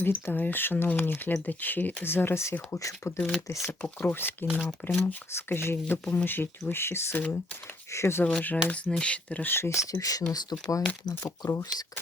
Вітаю, шановні глядачі. Зараз я хочу подивитися Покровський напрямок. Скажіть, допоможіть вищі сили, що заважає знищити расистів, що наступають на Покровськ.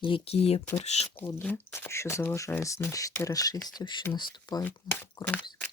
Які є перешкоди, що заважає знищити расистів, що наступають на Покровськ?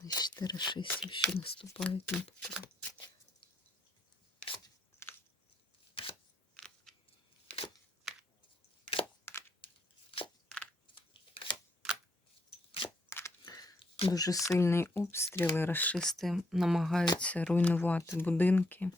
Знищити расистів, що наступають на Покровськ. Дуже сильний обстріл, і рашисти намагаються руйнувати будинки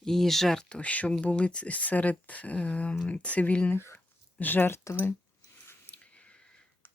і жертви, щоб були серед е, цивільних жертви.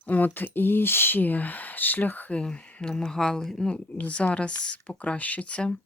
От, і ще шляхи намагали. Ну, зараз покращиться.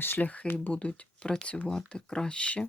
Шляхи будуть працювати краще.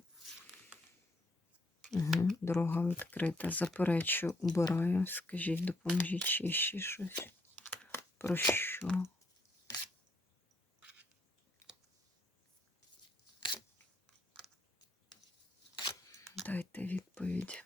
Угу, дорога відкрита. Заперечую, убираю. Скажіть, допоможіть чи ще щось. Про що? Дайте відповідь.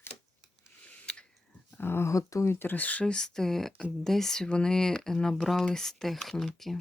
Готують расисти, десь вони набрались техніки.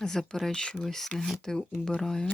Заперечую весь негатив, убираю.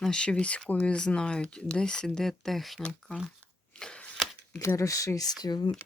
Наші військові знають, десь іде техніка для расистів,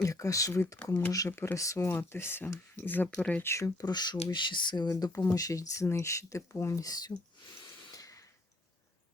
яка швидко може пересуватися. Заперечую, прошу вищі сили, допоможіть знищити повністю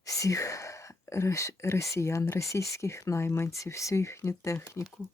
всіх росіян, російських найманців, всю їхню техніку.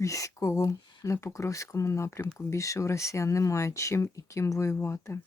Військову на Покровському напрямку. Більше в росіян немає чим і ким воювати.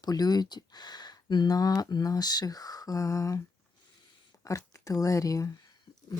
Полюють на наших е, артилерію.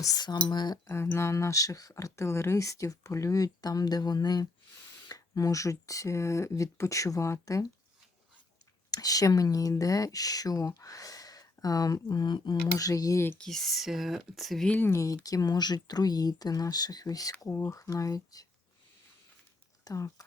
Саме е, на наших артилеристів полюють там, де вони можуть е, відпочивати. Ще мені йде, що може є якісь е, цивільні, які можуть труїти наших військових навіть. Так.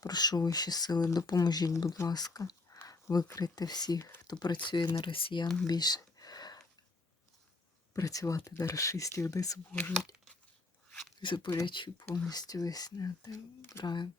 Прошу вищі сили, допоможіть, будь ласка, викрити всіх, хто працює на росіян більше. Працювати на расистів не зможуть. Заперечую повністю весь негатив. Браю.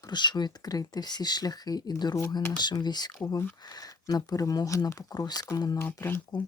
Прошу відкрити всі шляхи і дороги нашим військовим на перемогу на Покровському напрямку.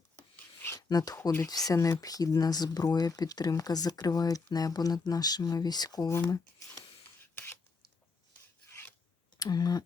Надходить вся необхідна зброя, підтримка, закривають небо над нашими військовими.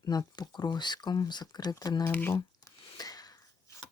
Над Покровськом закрите небо.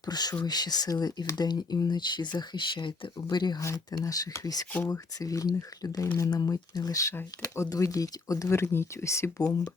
Прошу вищі сили і вдень, і вночі захищайте, оберігайте наших військових, цивільних людей, не на мить не лишайте. Одведіть, одверніть усі бомби.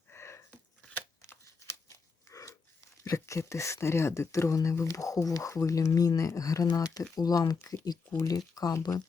Ракети, снаряди, дрони, вибухову хвилю, міни, гранати, уламки і кулі, каби,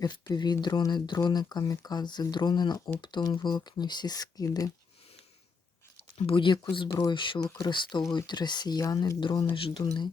FPV, дрони, дрони камікадзе, дрони на оптовому волокні, всі скиди. Будь-яку зброю, що використовують росіяни, дрони, ждуни.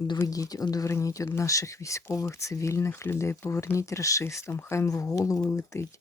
Одведіть, одверніть від наших військових, цивільних людей, поверніть расистам, хай їм в голову летить.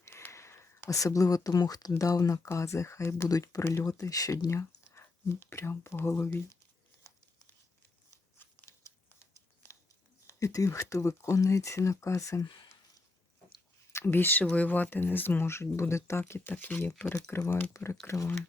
Особливо тому, хто дав накази, хай будуть прильоти щодня. Прямо по голові. І тим, хто виконує ці накази, більше воювати не зможуть. Буде так і так і є. Перекриваю, перекриваю.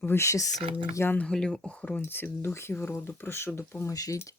Вищі сили, янголів, охоронців, духів роду, прошу, допоможіть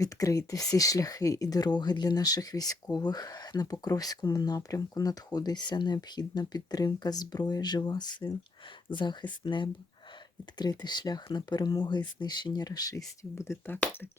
відкрити всі шляхи і дороги для наших військових на Покровському напрямку. Надходить вся необхідна підтримка, зброя, жива сила, захист неба, відкрити шлях на перемогу і знищення рашистів. Буде так і так.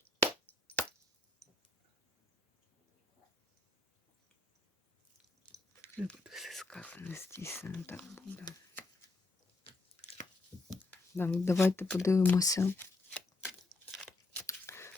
Вже буде все сказано, здійснено, так буде. Так, давайте подивимося.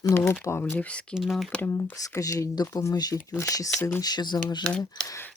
Новопавлівський напрямок. Скажіть, допоможіть вищі сили, що заважає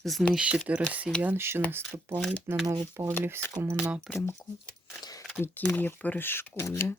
знищити росіян, що наступають на Новопавлівському напрямку. Які є перешкоди?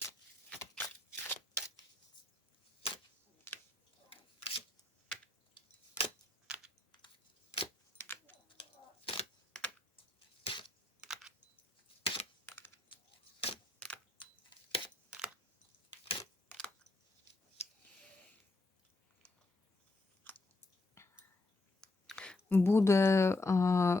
Буде а,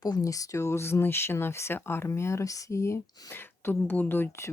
повністю знищена вся армія Росії. Тут будуть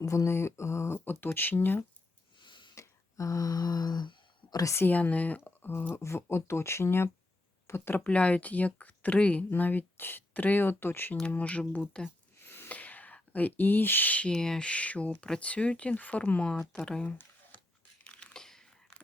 вони е, оточення. А, Росіяни е, в оточення потрапляють як три, навіть три оточення може бути. І ще що працюють інформатори.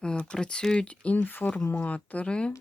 Е, Працюють інформатори.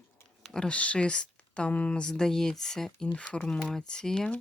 Рашист там здається інформація.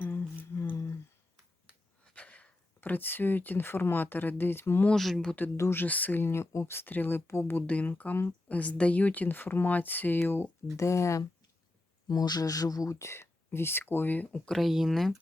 Мгм. Працюють інформатори. Дивіться, можуть бути дуже сильні обстріли по будинкам. Е, Здають інформацію, де може живуть військові України.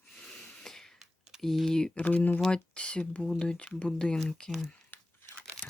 І руйнувати будуть будинки.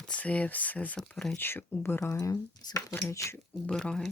Це я все заперечую, убираю, заперечую, убираю.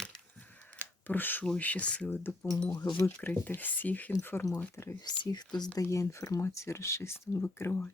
Прошу ще сили допомоги. Викрийте всіх інформаторів, всіх, хто здає інформацію расистам, викривай.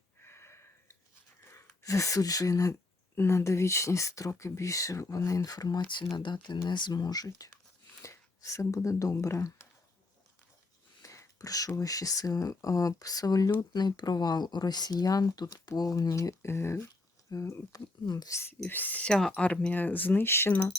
Засуджую на, на довічні строки. Більше вони інформацію надати не зможуть. Все буде добре. Прошу ваші сили. Абсолютний провал росіян. Тут повні. Ну, вся армія знищена.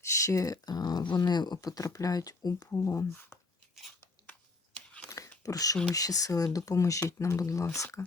Ще вони потрапляють у полон. Прошу ваші сили, допоможіть нам, будь ласка.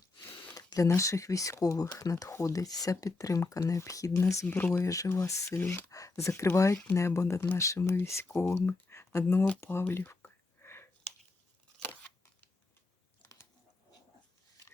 Для наших військових надходить вся підтримка, необхідна зброя, жива сила. Закривають небо над нашими військовими, над Новопавлівкою.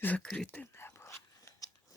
Закрите.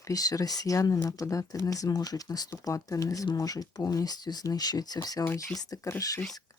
Більше росіяни нападати не зможуть, наступати не зможуть. Повністю знищується вся логістика рашистська.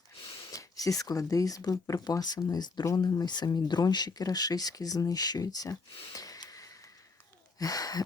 Всі склади з боєприпасами, з дронами, самі дронщики рашистські знищуються.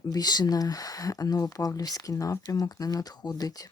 Більше на Новопавлівський напрямок не надходить.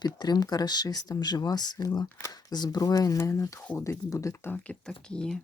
Підтримка рашистам, жива сила, зброя не надходить. Буде так і так і є.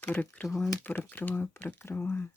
Перекриваю, перекриваю, перекриваю.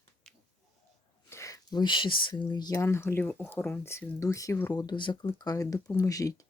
Вищі сили, янголів, охоронців, духів роду закликаю, допоможіть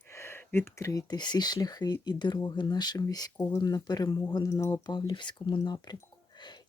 відкрити всі шляхи і дороги нашим військовим на перемогу на Новопавлівському напрямку.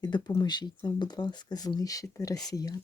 І допоможіть нам, будь ласка, знищити росіян,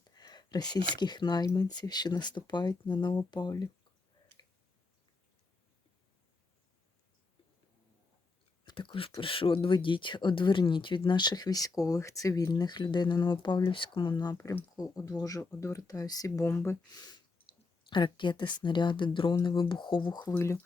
російських найманців, що наступають на Новопавлівку. Також прошу одведіть, одверніть від наших військових, цивільних людей на Новопавлівському напрямку. Одвожу, одвертаю всі бомби, ракети, снаряди, дрони, вибухову хвилю,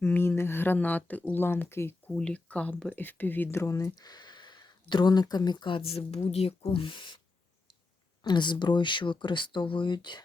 міни, гранати, уламки і кулі, каби, FPV дрони, дрони камікадзе, будь-яку зброю, що використовують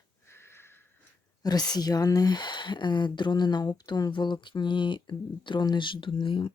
росіяни, е, дрони на оптовому волокні, дрони ждуни.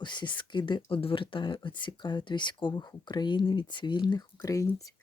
Усі скиди одвертаю, відсікають військових України від цивільних українців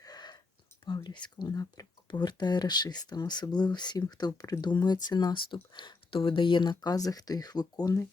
в Павлівському напрямку. Повертає расистам, особливо всім, хто придумує цей наступ, хто видає накази, хто їх виконує.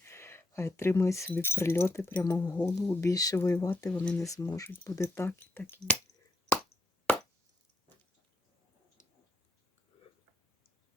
Хай отримують собі прильоти прямо в голову. Більше воювати вони не зможуть. Буде так і так і. є.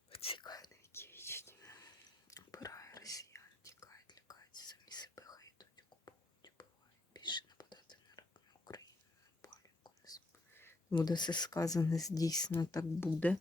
Втікає на віки вічні. Обирає росіян, тікають, лякаються, самі себе хай йдуть, окуповують, убивають. Більше нападати на, Р- на Україну, на Павлівку не зможуть. Буде все сказане, здійснено, так буде.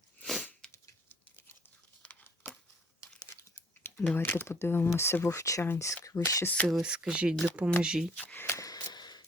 Давайте подивимося Вовчанськ. Вищі сили, скажіть, допоможіть.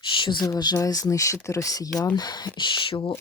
Що заважає знищити росіян, що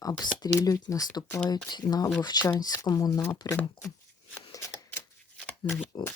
обстрілюють, наступають на Вовчанському напрямку.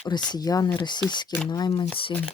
Росіяни, російські найманці.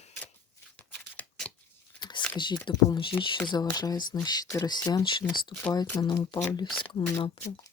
Скажіть, допоможіть, що заважає знищити росіян, що наступають на Новопавлівському напрямку.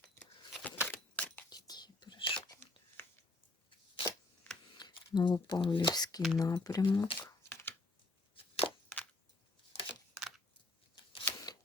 Новопавлівський напрямок.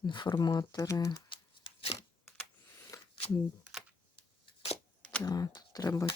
Інформатори. Так, тут треба.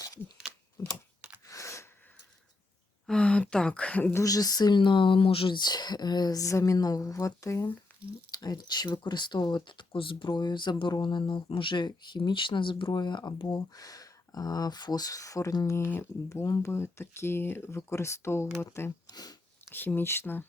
Так, дуже сильно можуть е, заміновувати е, чи використовувати таку зброю заборонену, може хімічна зброя або фосфорні бомби такі використовувати, хімічне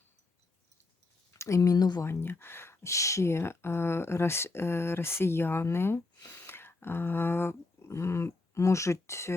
мінування. Ще е, рос- росіяни можуть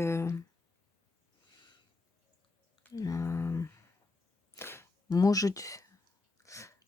можуть,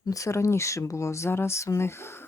ну це раніше було, зараз у них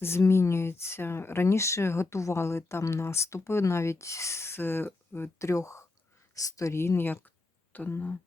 змінюється. Раніше готували там наступи навіть з е, трьох сторін, як то на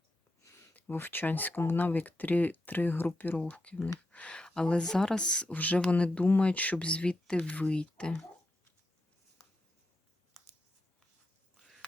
Вовчанському, навіть три, три групіровки в них. Але зараз вже вони думають, щоб звідти вийти.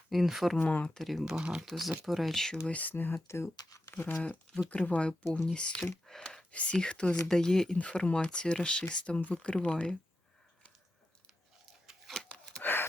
Інформаторів багато, заперечую весь негатив, викриваю повністю. Всіх, хто здає інформацію расистам, викриваю.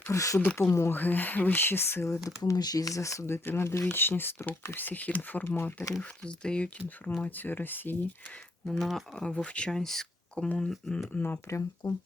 Прошу допомоги, вищі сили, допоможіть засудити на довічні строки всіх інформаторів, хто здають інформацію Росії на Вовчанському напрямку.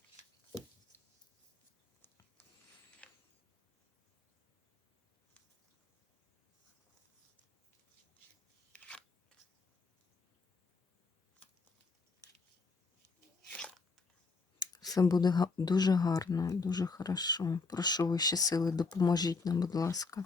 Все буде дуже гарно, дуже хорошо. Прошу вищі сили, допоможіть нам, будь ласка,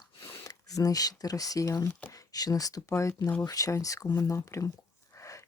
знищити росіян, що наступають на Вовчанському напрямку.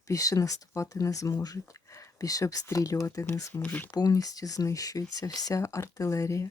Більше наступати не зможуть, більше обстрілювати не зможуть. Повністю знищується вся артилерія.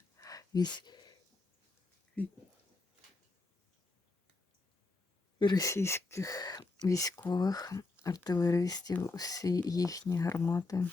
Російських військових артилеристів, всі їхні гармати.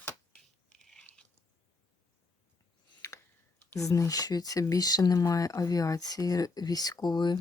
Знищується. Більше немає авіації військової.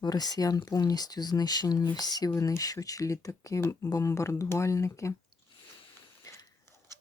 В росіян повністю знищені всі винищувачі літаки, бомбардувальники.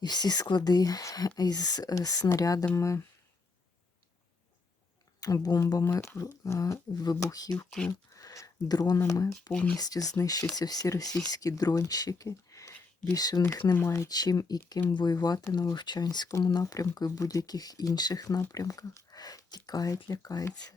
І всі склади із е, снарядами, бомбами, е, вибухівкою, дронами повністю знищуються всі російські дронщики. Більше в них немає чим і ким воювати на Вовчанському напрямку і будь-яких інших напрямках. Тікають, лякаються.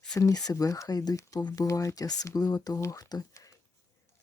Самі себе хай йдуть, повбивають, особливо того, хто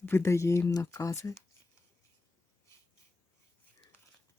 видає їм накази.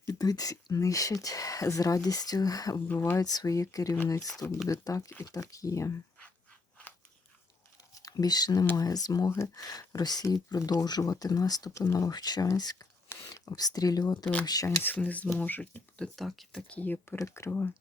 Ідуть, нищать з радістю, вбивають своє керівництво. Буде так і так є. Більше немає змоги Росії продовжувати наступи на Вовчанськ. Обстрілювати Вовчанськ не зможуть. Буде так і так і є, перекриваю.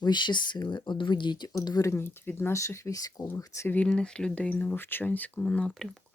Вищі сили, одведіть, одверніть від наших військових, цивільних людей на Вовчанському напрямку.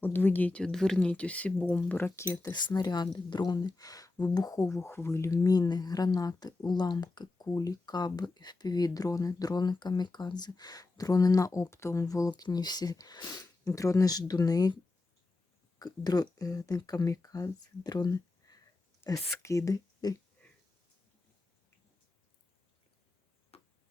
Одведіть, одверніть усі бомби, ракети, снаряди, дрони, вибухову хвилю, міни, гранати, уламки, кулі, каби, FPV, дрони, дрони камікадзе, дрони на оптовому волокні, всі дрони ждуни, дро, не камікадзе, дрони е, скиди.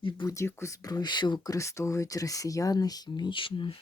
І будь-яку зброю, що використовують росіяни, хімічну,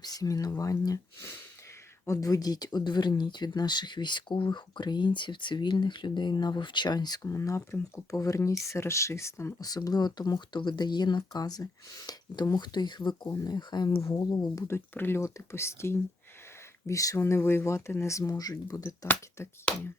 всі мінування. Одведіть, одверніть від наших військових, українців, цивільних людей на Вовчанському напрямку. Поверніть все рашистам, особливо тому, хто видає накази, і тому, хто їх виконує. Хай їм в голову будуть прильоти постійні. Більше вони воювати не зможуть. Буде так і так є.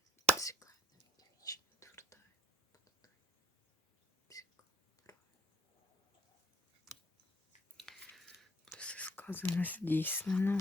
Сказане здійснено.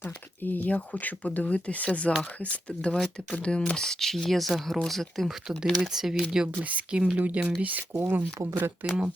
Так, і я хочу подивитися захист. Давайте подивимось, чи є загроза тим, хто дивиться відео близьким людям, військовим, побратимам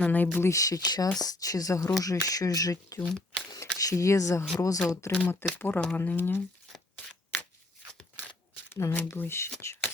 на найближчий час, чи загрожує щось життю, чи є загроза отримати поранення на найближчий час.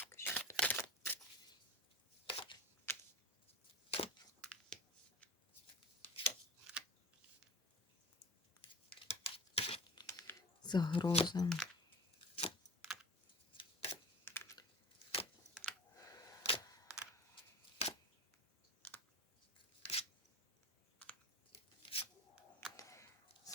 Загроза.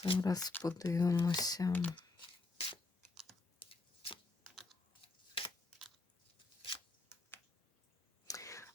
Зараз подивимося.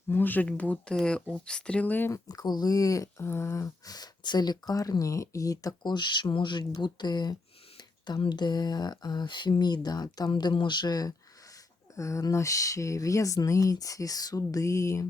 Можуть бути обстріли, коли е, це лікарні, і також можуть бути там, де е, Феміда, там, де може е, наші в'язниці, суди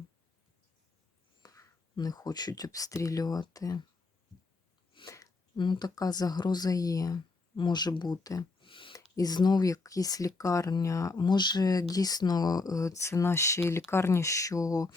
не хочуть обстрілювати. Ну, така загроза є, може бути. І знов якась лікарня. Може, дійсно, е, це наші лікарні, що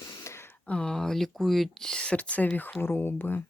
лікують серцеві хвороби.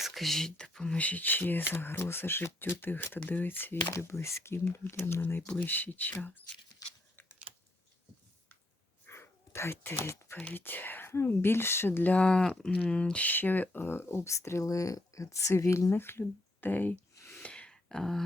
Скажіть, допоможіть, чи є загроза життю тих, хто дивиться відео близьким людям на найближчий час. Дайте відповідь. Ну, Більше для ще е, обстріли цивільних людей,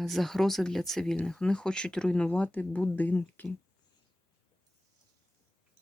загрози для цивільних. Вони хочуть руйнувати будинки.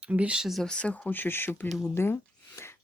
Більше за все хочуть, щоб люди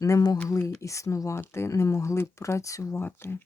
не могли існувати, не могли працювати,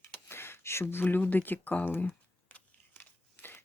щоб люди тікали,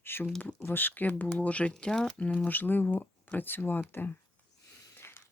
щоб важке було життя, неможливо працювати.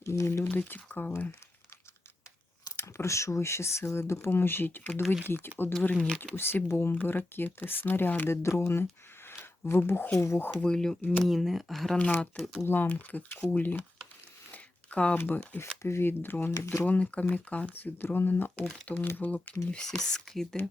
І люди тікали. Прошу вищі сили, допоможіть, одведіть, одверніть усі бомби, ракети, снаряди, дрони, вибухову хвилю, міни, гранати, уламки, кулі, каби, FPV дрони, дрони камікадзе, дрони на оптовому волокні, всі скиди,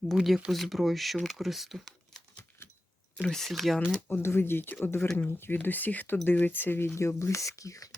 будь-яку зброю, що використовують росіяни, одведіть, одверніть від усіх, хто дивиться відео, близьких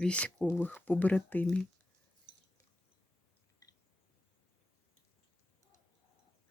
військових, побратимів.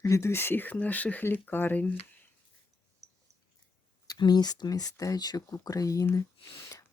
Від усіх наших лікарень, міст, містечок України.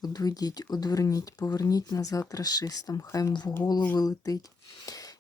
Одведіть, одверніть, поверніть назад рашистам, хай в голови летить,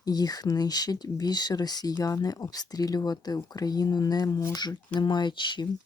їх нищать. Більше росіяни обстрілювати Україну не можуть, немає чим,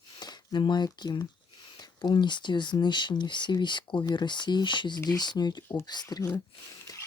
немає ким повністю знищені всі військові Росії, що здійснюють обстріли.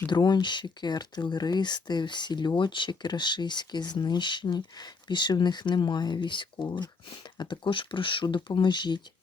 Дронщики, артилеристи, всі льотчики рашистські знищені. Більше в них немає військових. А також прошу, допоможіть,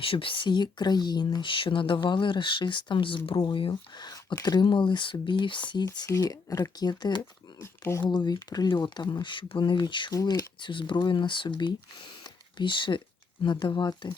щоб всі країни, що надавали рашистам зброю, отримали собі всі ці ракети по голові прильотами, щоб вони відчули цю зброю на собі. Більше надавати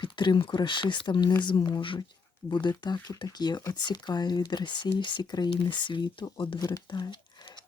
підтримку расистам не зможуть. Буде так і так є. Отсікаю від Росії всі країни світу, одвертаю.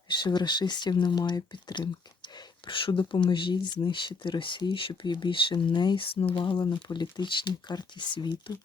Більше в расистів немає підтримки. Прошу допоможіть знищити Росію, щоб її більше не існувало на політичній карті світу.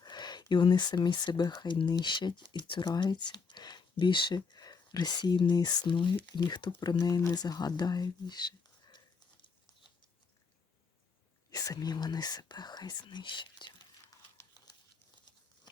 І вони самі себе хай нищать і цураються. Більше Росії не існує, і ніхто про неї не загадає більше. І самі вони себе хай знищать.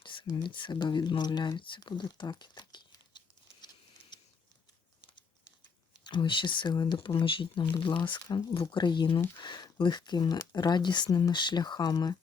Самі від себе відмовляються, буде так і так. і є. Вищі сили, допоможіть нам, будь ласка, в Україну легкими, радісними шляхами.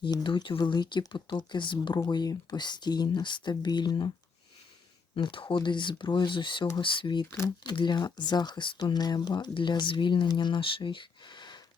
Йдуть великі потоки зброї постійно, стабільно. Надходить зброя з усього світу для захисту неба, для звільнення наших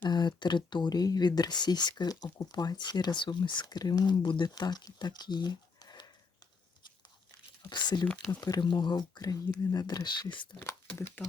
е, територій від російської окупації разом із Кримом. Буде так і так і є. Абсолютна перемога України над расистами. Так.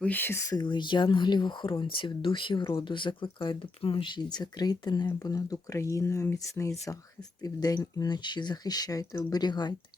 Вищі сили, янголів-охоронців, духів роду, закликають, допоможіть, закрийте небо над Україною, міцний захист і вдень, і вночі захищайте, оберігайте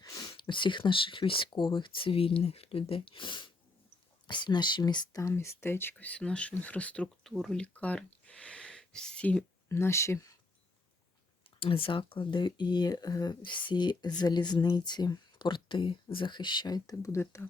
усіх наших військових, цивільних людей, всі наші міста, містечка, всю нашу інфраструктуру, лікарні, всі наші заклади і е, всі залізниці, порти захищайте, буде так.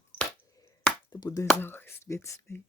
Це буде захист міцний.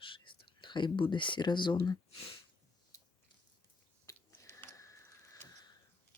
Расистам. Хай буде сіра зона.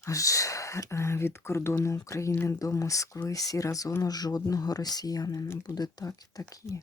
Аж від кордону України до Москви сіра зона жодного росіянина буде так і так є.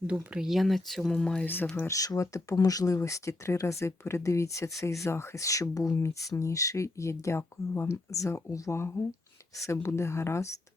Добре, я на цьому маю завершувати. По можливості три рази передивіться цей захист, щоб був міцніший. Я дякую вам за увагу. Все буде гаразд.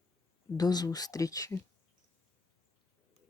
До зустрічі!